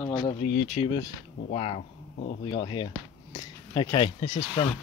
My lovely YouTubers. Wow, what have we got here? Okay, this is from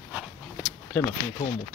Plymouth in Cornwall.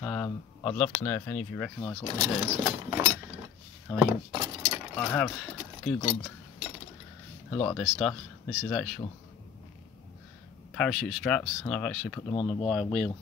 Um, I'd love to know if any of you recognise what this is. I mean, I have googled a lot of this stuff. This is actual parachute straps and I've actually put them on the wire wheel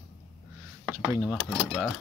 to bring them up a bit better.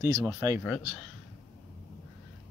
These are my favourites.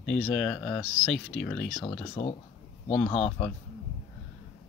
These are a safety release I would have thought. One half I've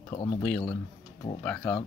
put on the wheel and brought back up.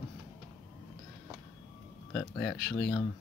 But they actually, um,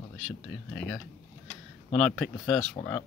well they should do, there you go. When I picked the first one up,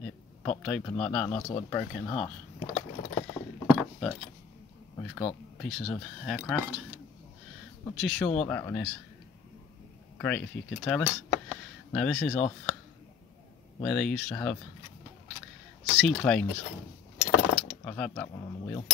it popped open like that and I thought I'd broke it in half. But we've got pieces of aircraft. Not too sure what that one is. Great if you could tell us. Now this is off where they used to have seaplanes. I've had that one on the wheel.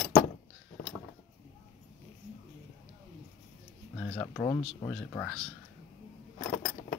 Now is that bronze or is it brass?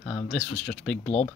Um, this was just a big blob.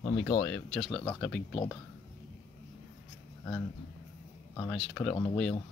When we got it, it just looked like a big blob. And I managed to put it on the wheel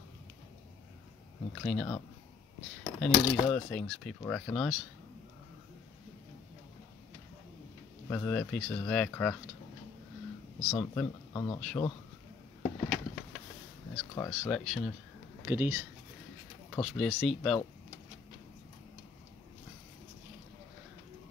and clean it up. Any of these other things people recognise? Whether they're pieces of aircraft or something, I'm not sure. There's quite a selection of goodies. Possibly a seat belt.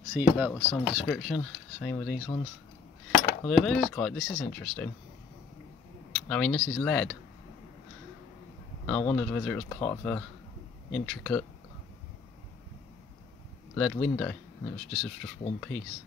Seat belt of some description, same with these ones. Although this is quite, this is interesting. I mean this is lead. I wondered whether it was part of a intricate lead window and it was just, it was just one piece.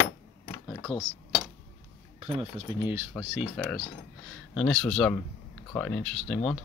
of course Plymouth has been used by seafarers and this was um quite an interesting one.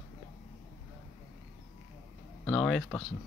An RAF button.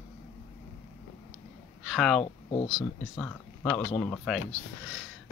How awesome is that? That was one of my faves.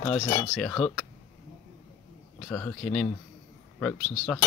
Now this is obviously a hook for hooking in ropes and stuff.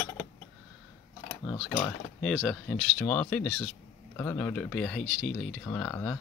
What else got? Here's an interesting one. I think this is, I don't know whether it would be a HT lead coming out of there.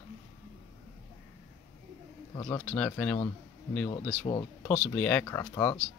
I'd love to know if anyone knew what this was. Possibly aircraft parts.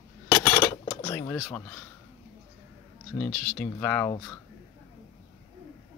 Same with this one. It's an interesting valve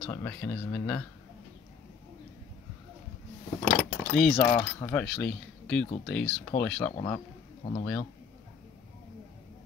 type mechanism in there. These are, I've actually googled these, polished that one up on the wheel.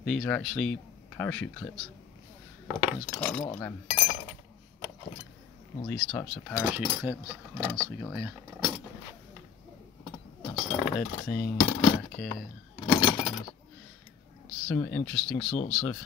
These are actually parachute clips. There's quite a lot of them. All these types of parachute clips. What else we got here? That's that lead thing, bracket. Some interesting sorts of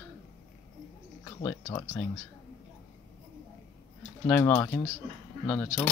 collet type things. No markings, none at all.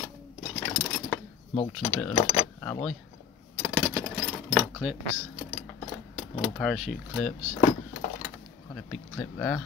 Molten bit of alloy. More clips. More parachute clips. Quite a big clip there.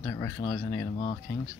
Don't recognise any of the markings.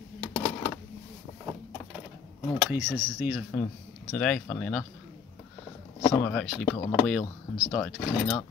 All pieces, these are from today, funnily enough. Some I've actually put on the wheel and started to clean up.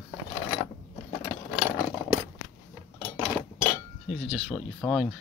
These are just what you find.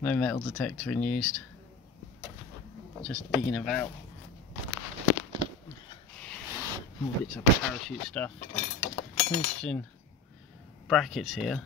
No metal detector in used. Just digging about. More bits of parachute stuff. Interesting brackets here.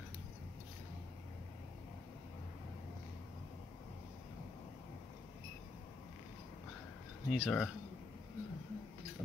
These are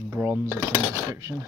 bronze of some description.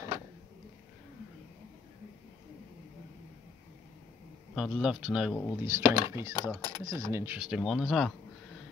I'd love to know what all these strange pieces are. This is an interesting one as well.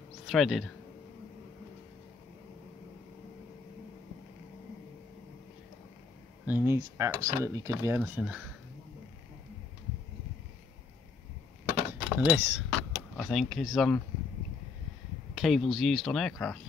It's threaded. These absolutely could be anything. And this, I think, is um cables used on aircraft.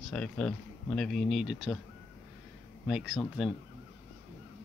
So for whenever you needed to make something,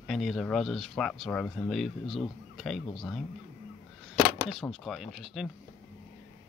any of the rudders, flaps or anything move, it was all cables I think. This one's quite interesting.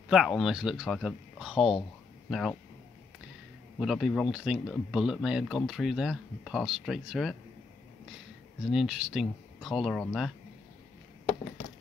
That almost looks like a hole. Now, would I be wrong to think that a bullet may have gone through there and passed straight through it? There's an interesting collar on there.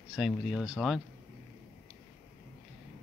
Same with the other side.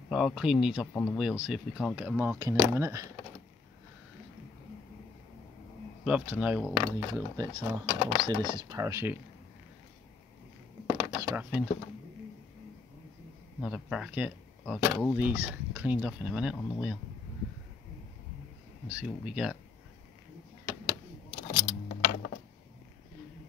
But I'll clean these up on the wheel, see if we can't get a mark in in a minute. Love to know what all these little bits are. Obviously this is parachute strapping. Another bracket. I'll get all these cleaned up in a minute on the wheel. And see what we get.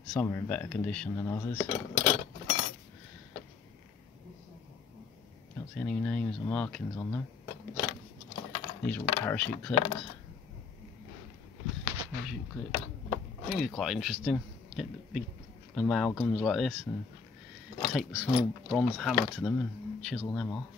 Some are in better condition than others. Can't see any names or markings on them. These are all parachute clips. Clips. I think it's quite interesting. Get the big amalgams like this and take the small bronze hammer to them and chisel them off.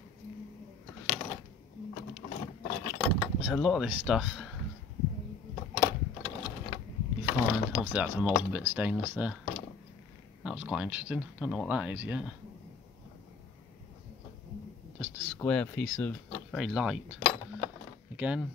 There's a lot of this stuff you find. Obviously that's a molten bit stainless there. That was quite interesting. Don't know what that is yet. Just a square piece of very light. Again,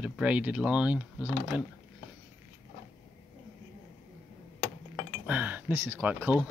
bit of braided line or something. This is quite cool.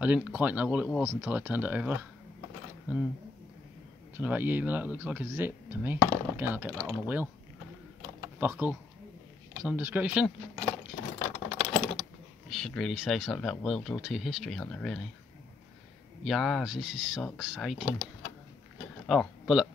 I didn't quite know what it was until I turned it over. And I don't know about you, but that looks like a zip to me. Again, I'll get that on the wheel. Buckle, some description. Should really say something about World War II history, Hunter, really. Yes, this is so exciting. Oh, bullet.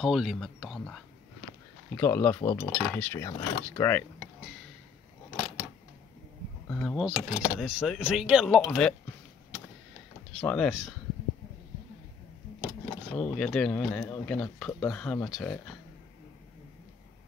Holy Madonna. You gotta love World War II history, Hunter. It's great. And there was a piece of this so, so you get a lot of it. Just like this. So what we're to do in a minute. We're to put the hammer to it.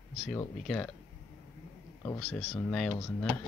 And see what we get. Obviously there's some nails in there.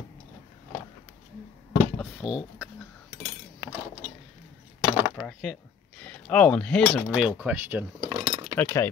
A fork. Another bracket. Oh and here's a real question. Okay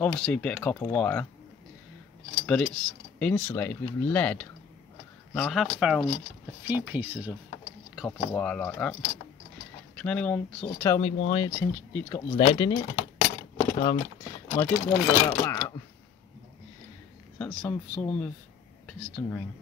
obviously a bit of copper wire but it's insulated with lead now I have found a few pieces of copper wire like that. Can anyone sort of tell me why it's in, it's got lead in it? Um, I did wonder about that. Is that some form of piston ring?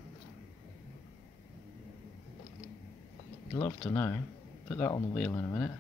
I'd love to know. Put that on the wheel in a minute.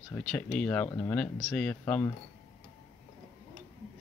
So we check these out in a minute and see if um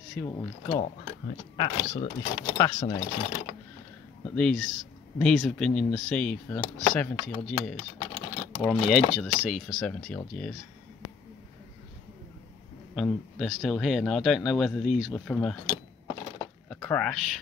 see what we've got. It's absolutely fascinating that these these have been in the sea for 70 odd years or on the edge of the sea for 70 odd years. And they're still here. Now I don't know whether these were from a a crash.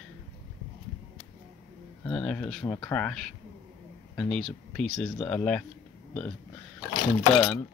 I don't know if it was from a crash and these are pieces that are left that have been burnt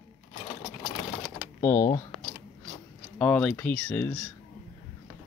or are they pieces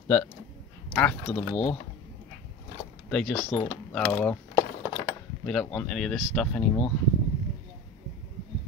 that after the war they just thought, oh well, we don't want any of this stuff anymore.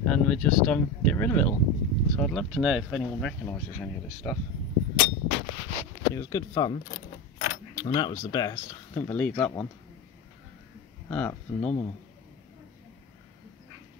And we just um, get rid of it all. So I'd love to know if anyone recognises any of this stuff. It was good fun. And that was the best. I couldn't believe that one. Ah, phenomenal.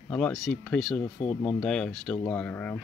I'd like to see a piece of a Ford Mondeo still lying around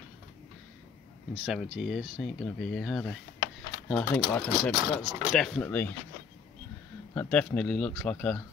in 70 years. They ain't going to be here, are they? And I think, like I said, that's definitely that definitely looks like a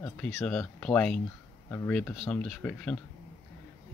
a piece of a plane, a rib of some description.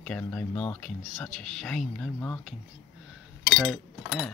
Again, no markings. Such a shame, no markings. So, yeah.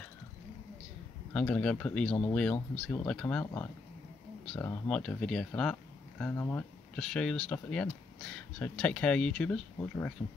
I'm to go put these on the wheel and see what they come out like. So I might do a video for that, and I might just show you the stuff at the end. So take care, YouTubers. What do you reckon?